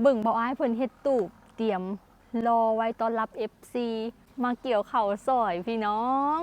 เบิ่งเบาอ้ายเพิ่นเฮ็ดตูบเตรียมรอไว้ต้อนรับ FC มาเกี่ยวเข่าวซอยพี่น้อง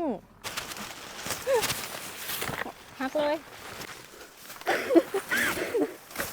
ฮักเลย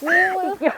วู้ย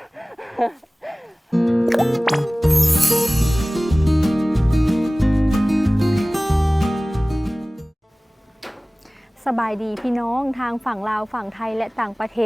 สบายดีพี่น้องทางฝั่งลาวฝั่งไทยและต่างประเท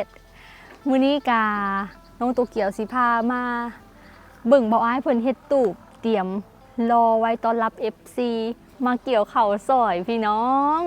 ศมื้อนี้กา น้องตัวเกี่ยวสิพามาเบิ่งเบาอ้ายเพิ่นเฮ็ดตูบเตรียมรอไว้ต้อนรับ FC มาเกี่ยวเข่าซอยพี่น้อง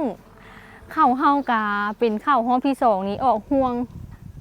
เข่าเฮากาเป็นเข่าห้องที่สองนี้ออกห่วง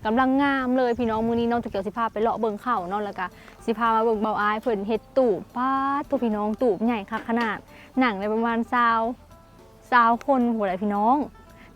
กำลังงามเลยพี่น้องมื้อนี้น้องตัวเกี่ยวสิพาไปเลาะเบิ่งเข่าวเนาะแล้วก็สิพามาเบิ่งเบาอ้ายเพิ่นเฮ็ดตูบป้าตัวพี่น้องตูบใหญ่คักขนาดหนังในประมาณ20 20คนหัวไหลพี่น้อง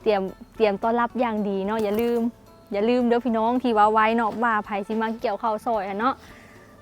เตรียมเตรียมต้อนรับอย่างดีเนาะอย่าลืม อย่าลืมเด้อพี่น้องที่ว่าไว้เนาะว่าไผสิมาเกี่ยวข้าวซอยอะเนาะ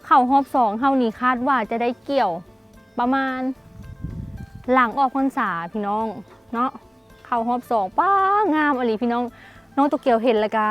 เข้าวหอบสองเฮานี่คาดว่าจะได้เกี่ยวประมาณ หลังออกพรรษาพี่น้องเนาะเข้าวหอบสองป้างามอลีพี่น้อง น้องตัวเกี่ยวเห็นละกา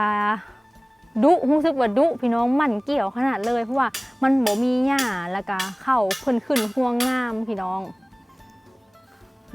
ดุรู้สึกว่าดุพี่น้องมันเกี่ยวขนาดเลยเพราะว่ามันบ่มีหญ้าแล้วก็เข้าเพิ่นขึ้นห่วงงามพี่น้อง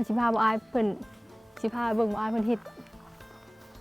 สิพาบ่อายเพิ่นสิพาเบิ่งบ่อายเพิ่นเฮ็ด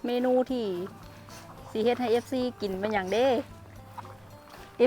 เมนูที่ สีเฮ็ดให้ FC กินเป็นอย่างเด้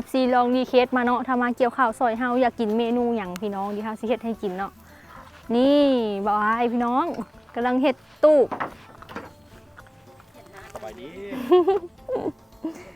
FC ลองรีเคสมาเนาะถ้ามาเกี่ยวข้าวซอยเฮาอยากกินเมนูอย่างพี่น้องดีเฮาสิเฮ็ดให้กินเนาะนี่บ่อายพี่น้องกำลังเฮ็ดตู้สบายดี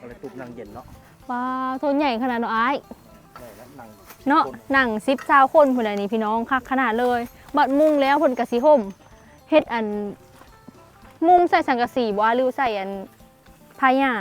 อะไรตุบนางเย็นเนาะปลาโทนใหญ่ขนาดเนาะอายได้แล้วนางเนาะหนังซิปซาวคนพุ่นน่ะนี่พี่น้องคักขนาดเลย บัดมุงแล้วเพิ่นก็สิห่มเฮ็ดอัน มุงใส่สังกะสีบ่ว่าหรือใส่อัน พาหญ้า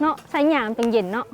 เนาะใส่หญ้ามันเป็นเย็นเนาะ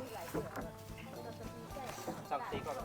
สั่งตีก่อน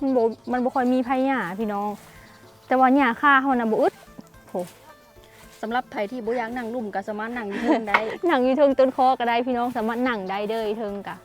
มันบ่มันบ่ค่อยมีพาหญ้าพี่น้อง แต่ว่าหญ้าค่าเฮาน่ะบ่อึดสำหรับไผที่บ่อยากนั่งลุ่มก็สามารถนั่งอยู่เทิงได้หนังอยู่เทิงต้นคอก็ได้พี่น้องสามารถหนังได้เด้อเทิงกะ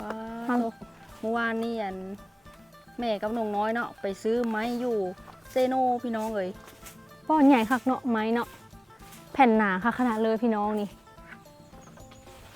ป้าครับโตเมื่อวานนี่อันแม่กับน้องน้อยเนาะไปซื้อไม้อยู่เซโนพี่น้องเอ้ยป้อนใหญ่คักเนาะไม้เนาะ แผ่นหนาคักขนาดเลยพี่น้องนี่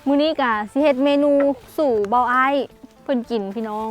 มื้อนี้กะสิเฮ็ดเมนูสู่เบาอ้ายเพิ่นกินพี่น้อง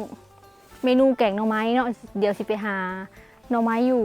เมนูแกงหน่อไม้เนาะเดี๋ยวสิไปหาหน่อไม้อยู่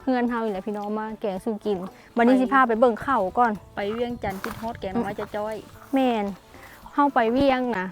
เพื่อนเฮาอยู่แหละพี่น้องมาแกงสู่กินวันนี้สิพาไปเบิ่งข้าวก่อน ไปเวียงจันทร์คิดฮอดแกงหน่อไม้จะจ้อยแม่นเฮาไปเวียงนะ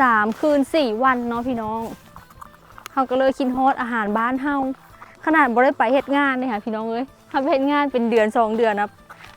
สามคืนสี่วันเนาะพี่น้องเฮาก็เลยคิดฮอดอาหารบ้านเฮาขนาดบ่ได้ไปเฮ็ดงานเลยค่ะพี่น้องเอ้ย เฮาไปเฮ็ดงานเป็นเดือนสองเดือนนะ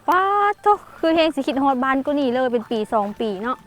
ป้าดโตคือเฮงสิคิดฮอดบ้านก็นี่เลยเป็นปีสองปีเนาะ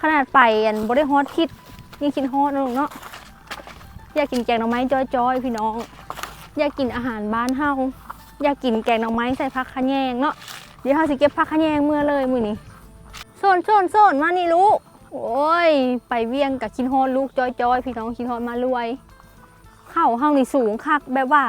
ขนาดไปอันบ่ได้ฮอดคิดยังคิดฮอดเนาะเนาะอยากกินแกงหน่อไม้จ้อยๆพี่น้อง อยากกินอาหารบ้านเฮาอยากกินแกงหน่อไม้ใส่ผักขะแยงเนาะเดี๋ยวเขาสิเก็บผักขะแยงเมื่อเลยมือนี้โซนโซนโซนมานี่ลูกโอ้ย ไปเวียงกับคินฮอนลูกจ้อยจอยพี่น้องคินฮอนมารวย เข่าเฮานี่สูงคักแบบว่า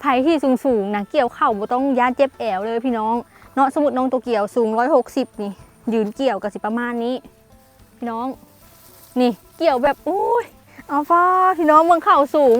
ไผที่สูงสูงๆนะเกี่ยวเข่าบ่ต้องย่านเจ็บแอวเลยพี่น้องเนาะสมมติน้องตัวเกี่ยวสูง 160 นี่ ยืนเกี่ยวกับสิประมาณนี้ พี่น้อง นี่เกี่ยวแบบโอ้ยเอาฟ้าพี่น้องเมืองเข่าสูง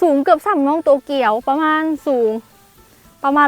สูงเกือบซ้ำน้องตัวเกี่ยวประมาณสูง ประมาณ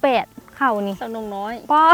158 เข่านี่สักน้องน้อยป้า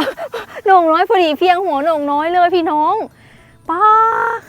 โหน่งน้อยพอดีเพียงหัวโหน่งน้อยเลยพี่น้องป้า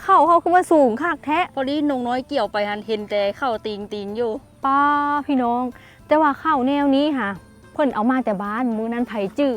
เข่าเขาคือมาสูงคักแท้พอดีน้องน้อยเกี่ยวไปหันเห็นแต่เข้าตีงตีงอยู่ป้าพี่น้อง แต่ว่าเข่าแนวนี้ค่ะ เพิ่นเอามาแต่บ้านมือนั้นไผจื้อ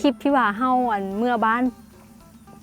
คลิปที่ว่าเฮาอันเมื่อบ้าน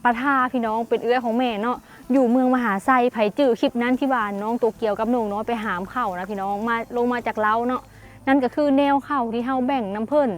ปะท่าพี่น้องเป็นเอื้อของแม่เนาะอยู่เมืองมหาไซไผจื้อคลิปนั้นที่ว่าน้องตัวเกียวกับหน่งน้อยไปหามเข่านะพี่น้องมาลงมาจากเล้าเนาะนั่นก็คือแนวเข่าที่เฮาแบ่งน้ำเพิ่น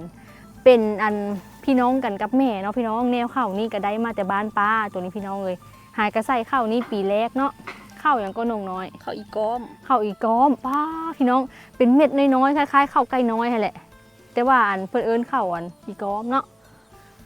เป็นอันพี่น้องกันกับแม่เนาะพี่น้องแนวเข่านี่ก็ได้มาแต่บ้านป้าตัวนี้พี่น้องเลยหายกระใส่เข่านี่ปีแรกเนาะ ข่าอย่างก็โหน่งน้อยเข้าอีก้อมข้าวอีกอมป้าพี่น้องเป็นเม็ดน้อยๆคล้ายๆข้าวไก่น้อยนั่นแหละ แต่ว่าอันเพิ่นเอิ้นข้าวอันอีกอมเนาะ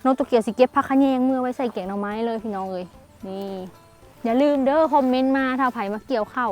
น้องตุกเกียวสิเก็บผักขะแยงเมื่อไว้ใส่แกงหน่อไม้เลยพี่น้องเอ้ยนี่อย่าลืมเด้อคอมเมนต์มาถ้าไผมาเกี่ยวข้าว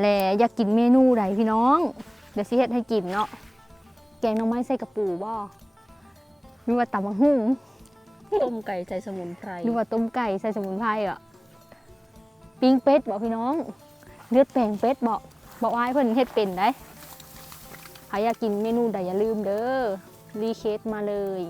และอยากกินเมนูใดพี่น้อง เดี๋ยวสิเฮ็ดให้กินเนาะแกงหน่อไม้ใส่กระปูบ่หรือว่าตำบักหุ่งต้มไก่ใส่สมุนไพรหรือว่าต้มไก่ใส่สมุนไพรอะ ปิ้งเป็ดบอกพี่น้องเลือดแปลงเป็ดบอกบอกว่าให้เพิ่นเฮ็ดเป็นได้ใครอยากกินเมนูใดอย่าลืมเด้อรีเควสมาเลย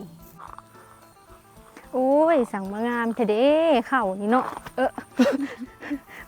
โอ้ยสั่งมางามเถอะเด้เข่านี่เนาะเออ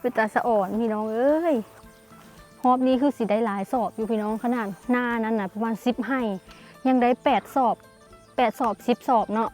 เป็นตาสะอ่อนพี่น้องเอ้ยฮอบนี้คือสิได้หลายสอบอยู่พี่น้องขนาดหน้านั้นน่ะประมาณสิบให้ ยังได้แปดสอบแปดสอบสิบสอบเนาะ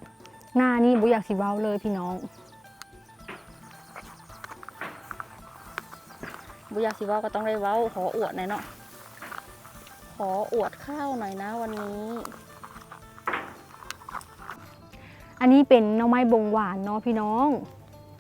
หน้านี่บุอยากสิเว้าเลยพี่น้อง บุอยากสิเว้าก็ต้องได้เว้า ขออวดหน่อยเนาะ ขออวดข้าวหน่อยนะวันนี้ อันนี้เป็นหน่อไม้บงหวานเนาะพี่น้อง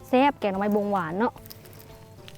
แซ่บแกงหน่อไม้บงหวานเนาะ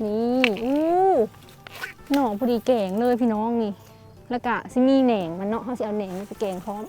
นี่อู้หน่อพอดีแกงเลยพี่น้องนี่ แล้วก็ซิมีแหนงมันเนาะเขาสิเอาแหนงไปแกงพร้อม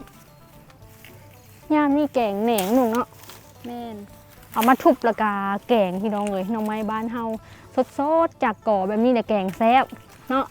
ย่ามนี่แกงแหนงหนุ่งเนาะแม่นเอามาทุบและกาแกงพี่น้องเลยหน่อไม้บ้านเฮา สดๆจากก่อแบบนี้เนี่ยแกงแซ่บเนาะ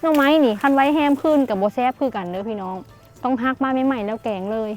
หน่อไม้นี่คันไว้แฮมขึ้นกับโบแซ่บคือกันเด้อพี่น้อง ต้องฮักมาใหม่ๆแล้วแกงเลย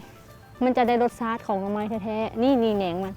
มันจะได้รสชาติของหน่อไม้แท้ๆนี่นี่แหนงมัน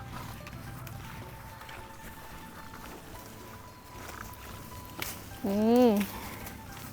นี่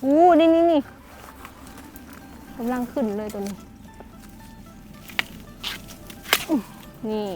อู้นี่นี่นี่กำลังขึ้นเลยตัวนี้นี่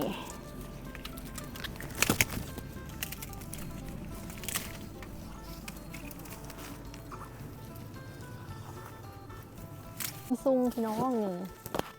ซุงพี่น้องนี่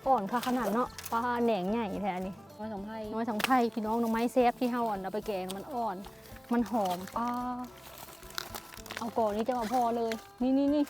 อ่อนค่ะขนาดเนาะปลาแหนงใหญ่แท้อันนี้น้อยสองไพ่น้อยทั้งไผ่พี่น้องน้องไม้แซฟที่เฮาอ่อนเอาไปแกงมันอ่อน มันหอมปลาเอาก่อนนี้จะมาพอเลย นี่นี่นี่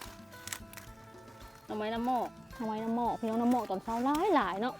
หน่อไม้น้ำหมอกทำไมน้ำหมอกพี่น้องน้ำหมอกตอนเช้าหลายหลายเนาะ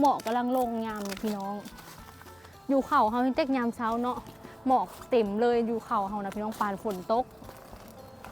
หมอกกำลังลงยามนี่พี่น้อง อยู่เข่าเฮาเต็กยามเช้าเนาะหมอกเต็มเลยอยู่เข่าเฮานะพี่น้องปานฝนตก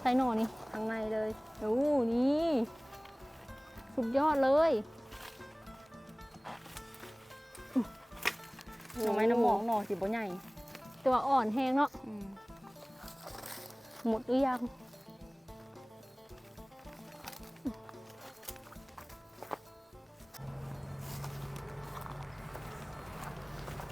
ใส่หนอนี่ข้างในเลยโอ้นี่ สุดยอดเลยหน่อไม้น้ำหมอกหน่อสิบ่ใหญ่ตัวอ่อนแห้งเนาะอืมหมดหรือยัง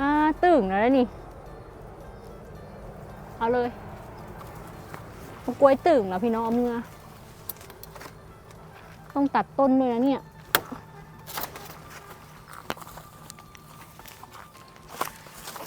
อ่าตึงแล้วนี่ เอาเลยเอากล้วยตึงแล้วพี่น้องเอามือ ต้องตัดต้นด้วยนะเนี่ย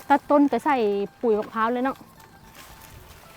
ตัดต้นไปใส่ปุ๋ยมะพร้าวเลยเนาะ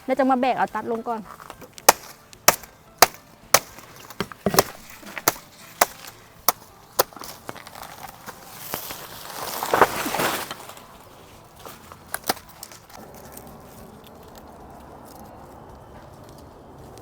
แล้วจะมาแบกเอาตัดลงก่อน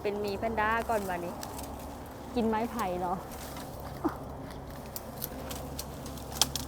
เป็นมีแพนด้าก่อนวันนี้ กินไม้ไผ่เหรอ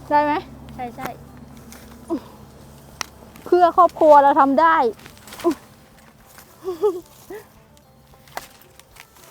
ได้ไหม ใช่ใช่เพื่อครอบครัวเราทำได้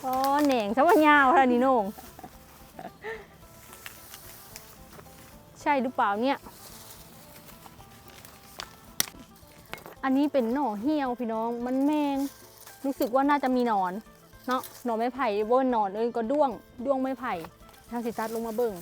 อ๋อแหน่งซะว่ายาวท่านี่โหน่งใช่หรือเปล่าเนี่ย อันนี้เป็นหน่อเหี่ยวพี่น้อง มันแมง รู้สึกว่าน่าจะมีหนอน เนาะหน่อไม้ไผ่บ่นหนอนเอ้ยก็ด้วงด้วงไม้ไผ่ทางสิตัดลงมาเบิ่ง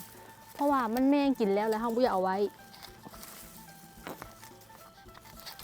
เพราะว่ามันแมงกินแล้วแล้วเฮาบ่อยากเอาไว้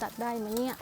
ตัดได้ไหมเนี่ย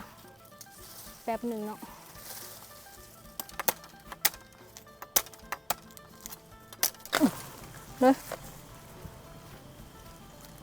แป๊บหนึ่งเนาะ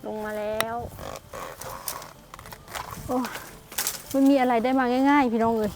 ลงมาแล้วมันมีอะไรได้มาง่าย ๆ พี่น้องเอ้ย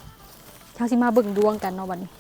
ทางสิมาเบิ่งดวงกันเนาะวันนี้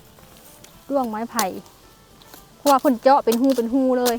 ดวงไม้ไผ่เพราะว่าเพิ่นเจาะเป็นหูเป็นหูเลย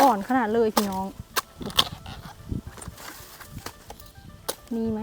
อ่อนขนาดเลยพี่น้องมีไหม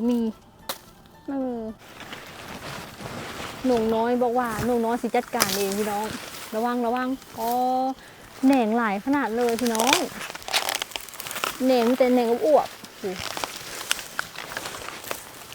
เอ้าคือบ่มีหนุ่งน้อยบอกว่าหนุ่งน้อยสิจัดการเองพี่น้อง ระวังระวังอ๋อแหน่งหลายขนาดเลยพี่น้องแหน่งแต่แหน่งอ้วบๆดู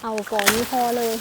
เอาก่อนนี้พอเลย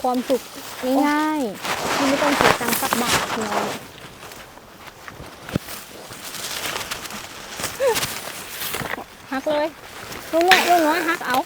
ความสุขง่ายๆที่ไม่ต้องเสียตังค์สักบาทพี่น้องฮักเลยลุงน้อยลุงน้อยฮักเอา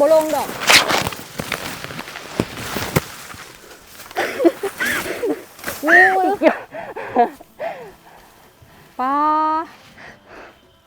บ่ลงดอก ป้า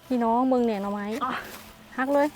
พี่น้องเมืองเนี่ยหน่อไม้ฮักเลย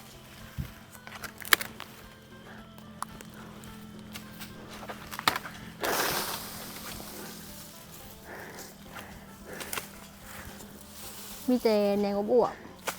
มีเจแนงอบอวบ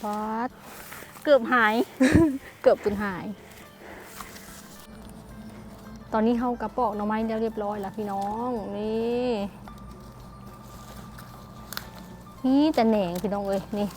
ป๊าดเกือบหาย เกือบจนหาย ตอนนี้เฮากระปอกหน่อไม้แล้วเรียบร้อยแล้วพี่น้องนี่นี่แต่แหนงพี่น้องเอ้ยนี่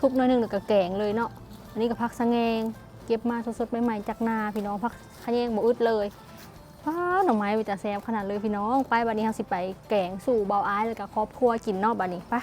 ทุบๆหน้อยนึงแล้วก็แกงเลยเนาะอันนี้ก็พักสะแงงเก็บมาสดๆใหม่ๆจากนาพี่น้องพักขะแยงบ่อึดเลยว้าหน่อไม้ไปแต่แซ่บขนาดเลยพี่น้องไปบัดนี้เฮาสิไปแกงสู่เบาอ้ายแล้วก็ครอบครัวกินเนาะบัดนี้ไป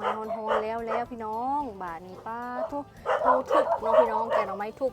แกงหน่อไม้ฮอนๆแล้วแล้วพี่น้องบาทนี้ป้าทุกทุกทุกน้องพี่น้องแกงหน่อไม้ทุก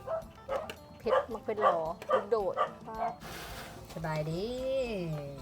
เผ็ดมักเป็นหล่อลูกโดดป้าสบายดี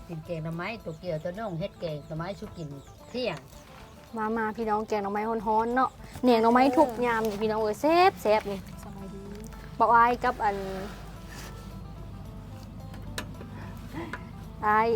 กินแกงหน่อไม้ตัวเกี่ยวตัวน้องเฮ็ดแกงหน่อไม้ชุกินเที่ยง มามาพี่น้องแกงหน่อไม้ฮอนๆเนาะเหนียงหน่อไม้ทุกยามนี่พี่น้องเอ้ยแซ่บแซ่บนี่สบายดีบอกอายกับอันอาย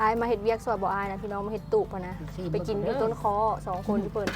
อายมาเห็ดเวียกสวยบอกอายนะพี่น้องมาเห็ดตูบอะนะสี่ไปกินที่เด้อต้นคอสองคนที่เปิด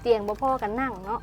เตียงบ่พ่อกันนั่งเนาะ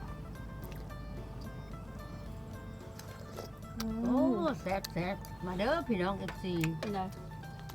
อืโอ้มแซ่บแซ่บมาเด้อพี่น้องเอฟซีเป็นไร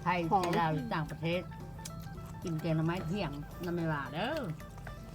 ไทยหอมไทยลาวหรือต่างประเทศ กินแกงหน่อไม้เที่ยงน้ำไม่ว่าเด้อ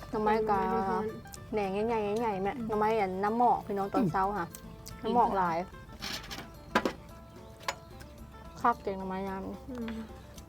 หน่อไม้กาแหน่งใหญ่ๆใหญ่ๆแม่หน่อไม้อันน้ำหมอกพี่น้องตอนเช้าค่ะน้ำหมอกหลายคักเก่งหน่อไม้ยามนี่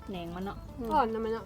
แหนงมันเนาะอ่อนนะมันเนาะ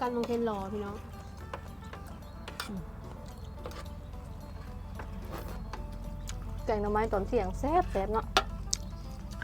การมองเทนรอพี่น้องแกงหน่อไม้ตอนเที่ยงแซ่บแซ่บเนาะ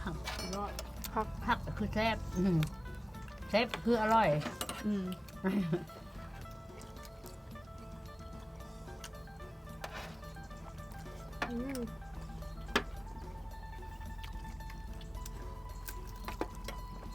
ขักรอดคักผักก็คือแซ่บอืมแซ่บคืออร่อย อืม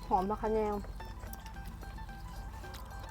หอมผักคะแนว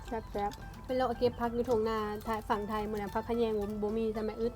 แซ่บแซ่บเป็นเราเอาเก็บพักอยู่ทงนาไทยฝั่งไทยเหมือนพักขะแยงบ่บ่มีทำไมอึด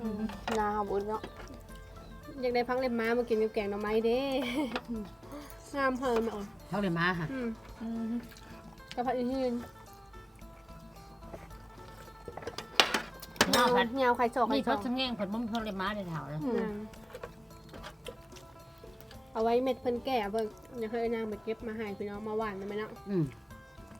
อืมนาหอมอุ่นเนาะอยากได้พักเล็บม้ามากินกับแกงหน่อไม้เด้งามเพิ่มอะเท่าเลยมาค่ะอืมอืมกระเพาะยืนเงาผัดเงาไข่จอกไข่นี่จเขาอกสงแง่งผัดบ่มเท่าเลยมาได้เท่าแล้วอืมอืม เอาไว้เม็ดเพิ่นแก่เบิ่งเดี๋ยวเคยนางไปเก็บมาให้พี่น้องมาหวานนะแม่เนาะอืม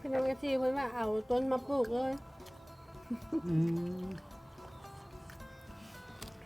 พี่น้องเอฟซีเพิ่นว่าเอาต้นมาปลูกเลยอืม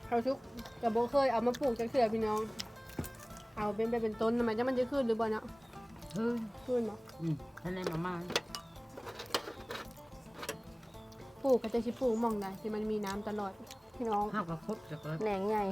เขาชุกกับโบเคยเอามาปลูกจักเสือพี่น้อง เอาเป็นไปเป็นต้นทำไมจะมันจะขึ้นหรือบ่เนาะ เฮ้ย ขึ้นเนาะ อืมท่านได้มามาปลูกก็จะชิปลูกหมองใดที่มันมีน้ำตลอดพี่น้องข้าวกระคบจากแล้วแหนงใหญ่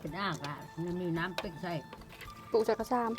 เป็นอ่างอะมันมีน้ำเป๊กใส่ปลูกจากกระซาม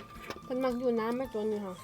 มันมักอยู่น้ำไม่จนอยู่ค่ะ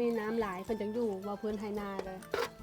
มีน้ำหลายเพิ่นจังอยู่ว่าเพิ่นไฮนาเลย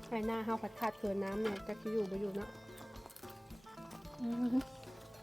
ไฮนาเฮาขัดขาดเกินน้ำเนี่ยจักสิอยู่บ่อยู่เนาะ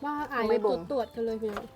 ว่าอ่านตรวจตรวจกันเลยพี่น้อง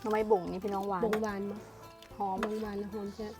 หน่อไม้บ่งนี่พี่น้องหวาน บงหวานมา หอมบงหวานแล้วหอมแซ่บ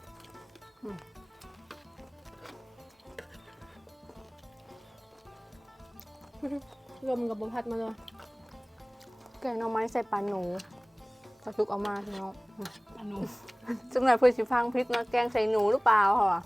อืมรวมกับบพัดมาเลยแกงหน่อไม้ใส่ปลาหนูกระทุกเอามาพี่น้องอืมอันหนูซึ่งหน่อยเพื่อสิฟังพริกเนาะแกงใส่หนูหรือเปล่าค่ะ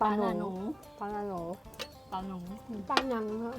ปลาหปลาหนูนูปลาหนูปลาหนูตั้งยังเนาะ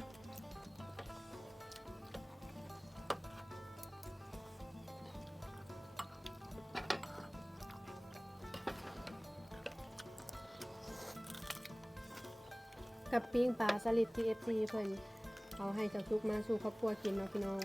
กับปิ้งปลาสลิดที่เอฟซีเพิ่นเอาให้เจ้าทุกมาสู่ครอบครัวกินเนาะพี่น้อง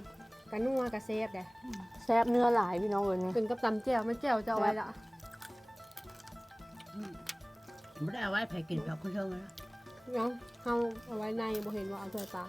กะนัวกะเซฟเด้แซ่บเนื้อหลายพี่น้องเลยนี่กินกับตำแจ่วไม่แจ่วจะเอาไว้ละไม่ได้เอาไว้แผ่กินกับคุณเชิงนะเนาะเฮาเอาไว้ในบ่เห็นว่าเอาถ้วยปลา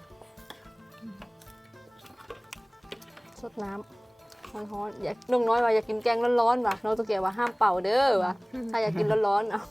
สดน้ำร้อนๆอยากลุงน้อยว่าอยากกินแกงร้อนๆว่ะน้องตัวเกียวว่าห้ามเป่าเด้อว่ะถ้าอยากกินร้อนๆเอา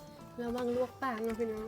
ระวังลวกปากเนาะพี่น้อง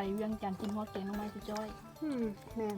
ไปเวียงจันทร์กินหัวแกงน้องไม้พี่จ้อยอืมแม่น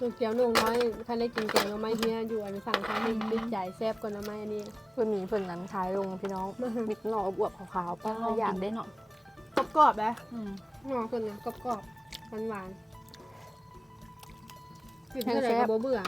ลูกเจียวนุ่งน้อยคันได้กินแกงหน้ำไม้เฮียอยู่อันสั่งเขาให้บิ๊กใหญ่แซ่บกว่าน้ำไม้อันนี้ เพื่อนหมีเพื่อนนั้นขายลงพี่น้องมิดหน่ออวบขาวๆป้าองอยากได้หน่อกรอบๆนะอืมน้องคนนะกรอบๆหวานๆกินเท่าไหร่ก็บ่เบื่อ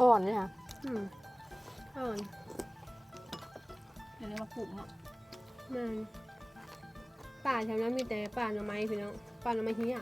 อ่อนเนี่ยค่ะ อ่อนเดี๋ยวนี้มาปลูกเนาะมันป่าแถวนั้นมีแต่ป่าหน่อไม้พี่น้องป่าหน่อไม้เฮีย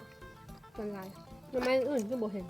ส่วนหลายหน่อไม้อื่นก็บ่เห็น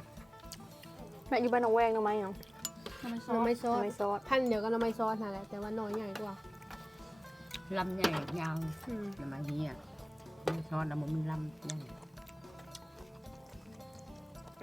แม่อยู่บ้านหนองแวงเนาะไหมเนาะทำไมซหน่ออสไม้ซอสไม่ซอสพันธุ์เดียวกับหน่อไม้ซอสนั่นแหละแต่ว่าหน่อใหญ่กว่าลำใหญ่ยาวอืมน้ำมันเฮียมีช้อนน้ำมันลำใหญ่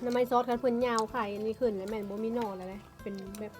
หน่อไม้ซอสกันเพิ่นยาวไข่อันนี้ขึ้นแล้วแม่นบ่มีหน่อแล้วเลยเป็นแบบ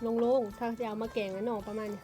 โล่งๆถ้าจะเอามาแกงแล้วหน่อประมาณนี้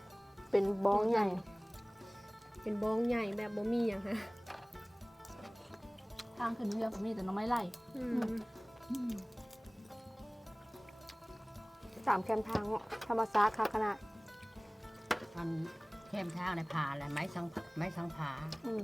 เป็นบ้องใหญ่เป็นบ้องใหญ่แบบบ่มีหยังฮะทางขึ้นเรือผมมีแต่หน้องไม้ไล่อืมสามแคมทางเนาะธรรมศาสตร์ค่ะขนาดอันแคมทางในผาแหละไม้สังไม้สังผาอืม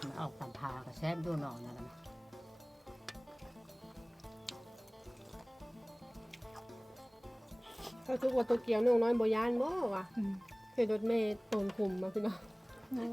มันออกตามผาก็แซบดูหนองนั่นนะ เขาทุกว่าตัวเกียวหนุ่งน้อยบ่ย่านบ่ว่ะอืมเคยรถเมย์โตนคุมมาพี่น้อง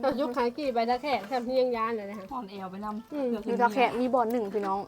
เรายุคขายกี่ไปตะแค่แทบเที่ยงย่านเลยนะคะอ่อนแอวไปนำอืมเกือบอยู่ตะแคะมีบอลหนึ่งพี่น้อง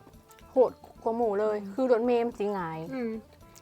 โหดกว่าหมูเลย คือรถเมล์มันสิหงายอืม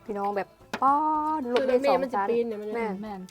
พี่น้องแบบป้อดรคืถอเมรถล์เมสอย์งมันจะชั้นปีนเนี่ยมันจะแม่แม่น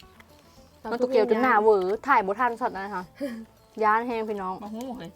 มันตัวเกียวจนหน้าเหวอถ่ายบทันสัตว์นะคะย้านแห้งพี่น้องมาหู้เลย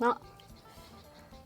เนาะ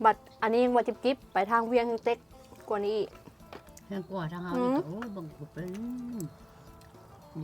บัดอันนี้ยังว่าจิบจิบไปทางเวียงเต็กกว่านี้ อีกเพื่อนกลัวทางเอาอืมโอ้บังบุเป็น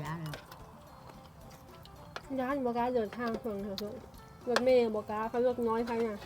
ยาเลยย่านบอกล้าเดินทางส่งเถอะรถเมย์บอกล้าเขารถน้อยใครน่ะ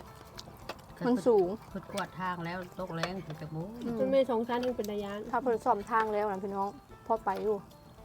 มันสูงขุดกวาดทางแล้วตกแรงถึงจะบูอืมรถเมย์สองชั้นยังเป็นระยะถ้าเพิ่นซ่อมทางแล้วนะพี่น้องพอไปอยู่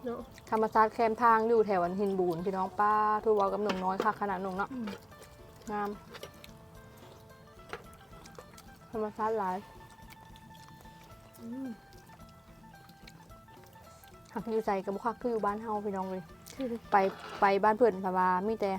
เนาะธรรมศาสตร์แคมทางอยู่แถวอันหินบูนพี่น้องป้าทูเวากับหนุ่มน้อยค่ะขนาดหนุ่มเนาะงาม ธรรมศาสตร์หลาย หักอยู่ใจกับบุคักคืออยู่บ้านเฮาพี่น้องเลย ไปไปบ้านเพื่อนพะว่ามีแต่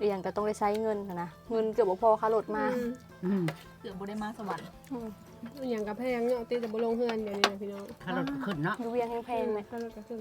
เรียนก็ต้องได้ใช้เงินหั้นนะเงินเกือบบ่พอค่ารถมาอืมอืมเกือบบ่ได้มาสวรรค์อืมอย่างกับแพงเนาะตีแต่บ่ลงเฮือนเดี๋ยวนี้นะพี่น้องขารถขึ้นเนาะอยู่เวียงแพงๆไหมก็รถก็ขึ้น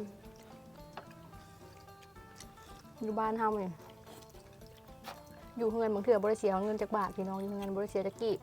อยู่บ้านเฮาเนี่ยอยู่เฮือนบางเทื่อบริเสียเงินจากบาทพี่น้องอยู่เฮือนบริเสียตะกี้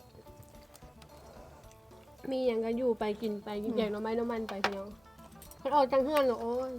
มีอย่างก็อยู่ไปกินไปกินแกงหน่อไม้น้ำมันไปพี่น้อง มันออกจังเฮือนเหรอโอ้ย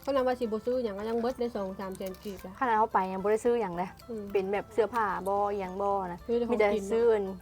เขานำว่าสิบ่ซื้ออย่างก็ยังเบิดได้สองสามแสนกีบละขนาดเขาไปยังบริซื้ออย่างเลยอืม เป็นแบบเสื้อผ้าบออหย่างบอนะซื้อแต่ขมีองแต่กินซื้อเนาะ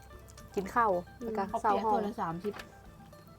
เอิ้นกินข้าวอืมแล้วก็เขาเสาเปียกห้อตังวละสามสิบ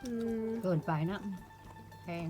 อืมเกินไปเนาะแพง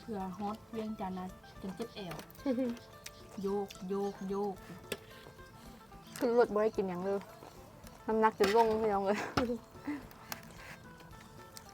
เผื่อฮอตเวียงจันทร์นะจนเจ็บแอวโยกโยกโยก ขึ้นรถบ่ได้กินอย่างเลยน้ำหนักจนลงพี่น้องเลย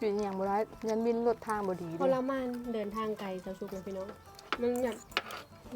กินอย่างบ่ได้ยันบินรถทางบ่ดีทเลยรมานเดินทางไกลเจ้าชุกนะพี่น้อง มันแบบ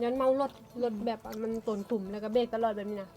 ย้อนเมารถรถแบบอะมันตนขุ่มแล้วก็เบรกตลอดแบบนี้นะ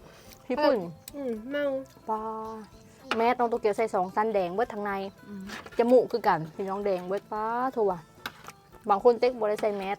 พี่ปุ่น อืมเมาปลาแมสน้องโตเกียวใส่สองสันแดงเบิดทางในอืมจมูกคือกัน พี่น้องแดงเบิดป้าโทว่ะบางคนเต็กบ่ได้ใส่แมส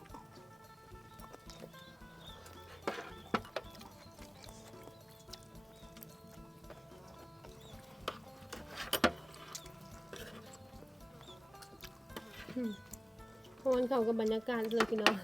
เพราะวันเขากับบรรยากาศเลยพี่น้อง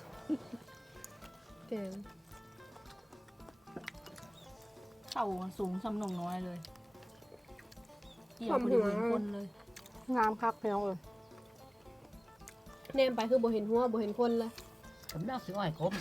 แกงเข่าสูงสำนงน้อยเลยเกี่ยวพอดีเหมือนคนเลย งามคักพี่น้องเอ้ยแนมไปคือบ่เห็นหัวบ่เห็นคนเลยสำนักสิอ้อยคม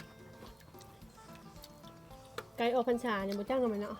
ไกลออกพรรษาเนี่ยบ่จ้างทำไมเนาะ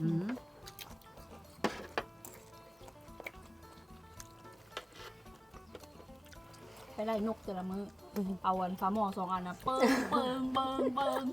อืม ไปไล่นกแต่ละมืออเอาอันฟ้าหมอสองอันนะเปิงเปิงเปิงเปิง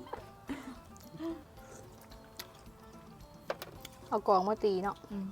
เอากองมาตีเนาะอืม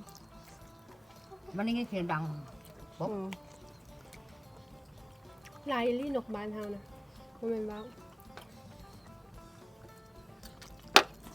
มันนี่เสียงดังปุ๊บอืมลายลี่นกบานเฮานะบ่แม่นว่า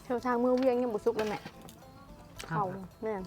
เที่ยวทางมือเวียงยังบ่สุกเลยแม่เข้าเข่าแม่น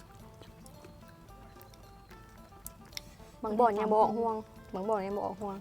บางบ่อนยังบ่ออกห่วง บางบ่อนี่บ่อกห่วง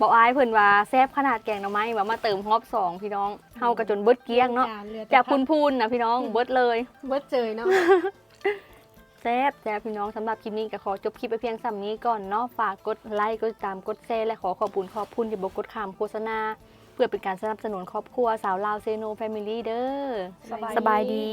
บอกอายเพื่นว่าแซ่บขนาดแกงหน่อไม้ว่ามาเติมฮอบสองพี่น้องเฮากระจนเบิดเกี้ยงเนาะอแจากพูนพูนนะพี่น้องเบิดเลย เบิดเจยเนาะ แซ่บแซ่บพี่น้องสำหรับคลิปนี้ก็ขอจบคลิปไปเพียงส่ำนี้ก่อนเนาะฝากกดไลค์กดติดตามกดแชร์และขอขอบคุณขอบคุณที่บอกกดคำโฆษณา พื่อเป็นการสนับสนุนครอบครัวสาวลาวเซโนแฟมิลี่เด้อสบายดี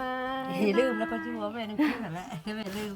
มา อย่าลืมแล้วก็ชื่อว่าแม่นึงขึ้นนั่นแหละไม่ลืม